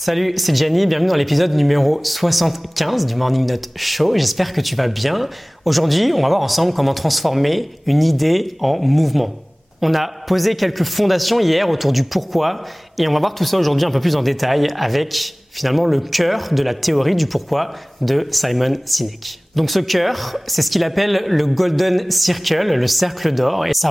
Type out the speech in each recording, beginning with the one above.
Salut, c'est Gianni, bienvenue dans l'épisode numéro 75 du Morning Note Show. J'espère que tu vas bien. Aujourd'hui, on va voir ensemble comment transformer une idée en mouvement. On a posé quelques fondations hier autour du pourquoi et on va voir tout ça aujourd'hui un peu plus en détail avec finalement le cœur de la théorie du pourquoi de Simon Sinek. Donc ce cœur, c'est ce qu'il appelle le Golden Circle, le cercle d'or et ça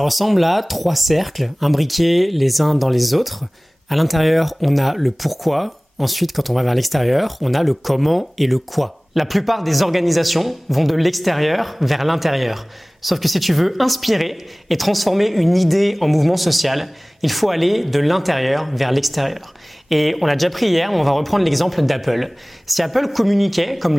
ressemble à trois cercles imbriqués les uns dans les autres. À l'intérieur, on a le pourquoi, Ensuite, quand on va vers l'extérieur, on a le comment et le quoi. La plupart des organisations vont de l'extérieur vers l'intérieur. Sauf que si tu veux inspirer et transformer une idée en mouvement social, il faut aller de l'intérieur vers l'extérieur. Et on l'a déjà pris hier, on va reprendre l'exemple d'Apple. Si Apple communiquait comme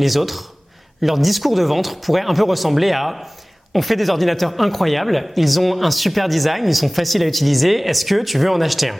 les autres, leur discours de vente pourrait un peu ressembler à on fait des ordinateurs incroyables, ils ont un super design, ils sont faciles à utiliser, est-ce que tu veux en acheter un?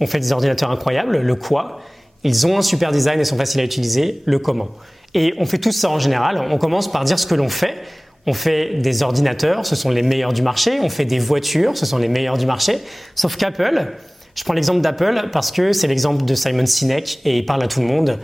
On fait des ordinateurs incroyables, le quoi ils ont un super design et sont faciles à utiliser, le comment. Et on fait tout ça en général. On commence par dire ce que l'on fait. On fait des ordinateurs, ce sont les meilleurs du marché. On fait des voitures, ce sont les meilleurs du marché. Sauf qu'Apple, je prends l'exemple d'Apple parce que c'est l'exemple de Simon Sinek et il parle à tout le monde.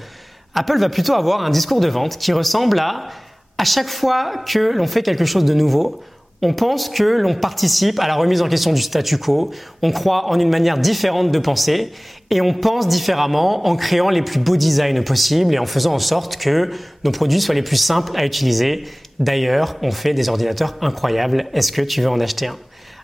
Apple va plutôt avoir un discours de vente qui ressemble à à chaque fois que l'on fait quelque chose de nouveau, on pense que l'on participe à la remise en question du statu quo, on croit en une manière différente de penser et on pense différemment en créant les plus beaux designs possibles et en faisant en sorte que nos produits soient les plus simples à utiliser. D'ailleurs, on fait des ordinateurs incroyables. Est-ce que tu veux en acheter un?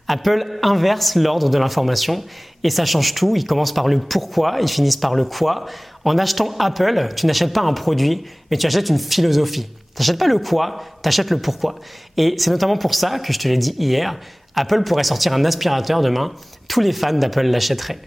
Apple inverse l'ordre de l'information et ça change tout. Ils commencent par le pourquoi, ils finissent par le quoi. En achetant Apple, tu n'achètes pas un produit, mais tu achètes une philosophie. T'achètes pas le quoi, t'achètes le pourquoi. Et c'est notamment pour ça que je te l'ai dit hier, Apple pourrait sortir un aspirateur demain, tous les fans d'Apple l'achèteraient.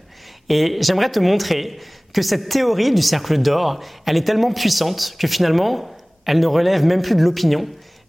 Et j'aimerais te montrer que cette théorie du cercle d'or, elle est tellement puissante que finalement, elle ne relève même plus de l'opinion,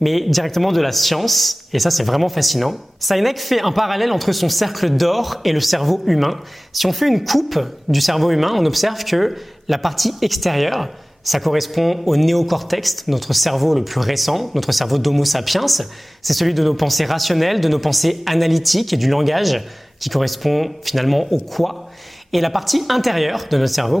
mais directement de la science, et ça c'est vraiment fascinant. Sinek fait un parallèle entre son cercle d'or et le cerveau humain. Si on fait une coupe du cerveau humain, on observe que la partie extérieure, ça correspond au néocortex, notre cerveau le plus récent, notre cerveau d'Homo sapiens. C'est celui de nos pensées rationnelles, de nos pensées analytiques et du langage qui correspond finalement au quoi. Et la partie intérieure de notre cerveau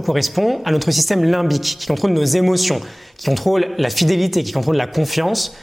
correspond à notre système limbique qui contrôle nos émotions, qui contrôle la fidélité, qui contrôle la confiance,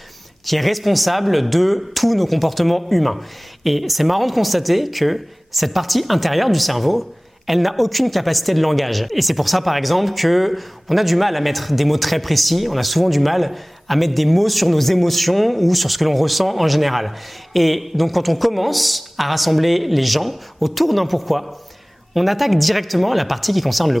qui est responsable de tous nos comportements humains. Et c'est marrant de constater que cette partie intérieure du cerveau, elle n'a aucune capacité de langage. Et c'est pour ça, par exemple, que on a du mal à mettre des mots très précis. On a souvent du mal à mettre des mots sur nos émotions ou sur ce que l'on ressent en général. Et donc, quand on commence à rassembler les gens autour d'un pourquoi, on attaque directement la partie qui concerne le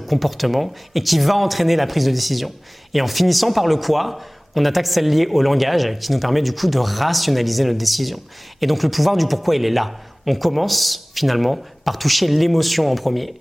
comportement et qui va entraîner la prise de décision. Et en finissant par le quoi, on attaque celle liée au langage qui nous permet du coup de rationaliser notre décision. Et donc le pouvoir du pourquoi, il est là on commence finalement par toucher l'émotion en premier.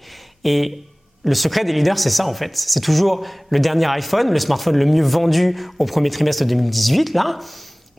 Et le secret des leaders, c'est ça en fait. C'est toujours le dernier iPhone, le smartphone le mieux vendu au premier trimestre 2018, là.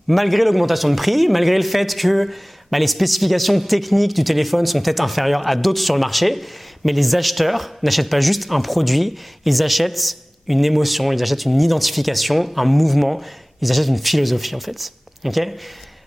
Malgré l'augmentation de prix, malgré le fait que bah, les spécifications techniques du téléphone sont peut-être inférieures à d'autres sur le marché, mais les acheteurs n'achètent pas juste un produit, ils achètent une émotion, ils achètent une identification, un mouvement, ils achètent une philosophie en fait. ok?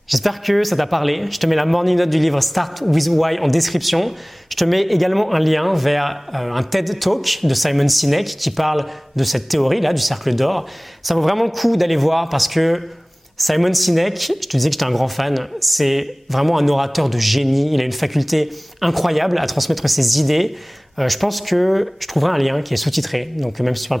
J'espère que ça t'a parlé. Je te mets la morning note du livre Start with Why en description. Je te mets également un lien vers euh, un TED Talk de Simon Sinek qui parle de cette théorie là du cercle d'or. Ça vaut vraiment le coup d'aller voir parce que Simon Sinek, je te disais que j'étais un grand fan, c'est vraiment un orateur de génie. Il a une faculté incroyable à transmettre ses idées. Euh, je pense que je trouverai un lien qui est sous-titré, donc même si tu parles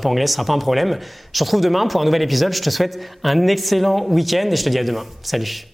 pas anglais, ce sera pas un problème. Je te retrouve demain pour un nouvel épisode. Je te souhaite un excellent week-end et je te dis à demain. Salut.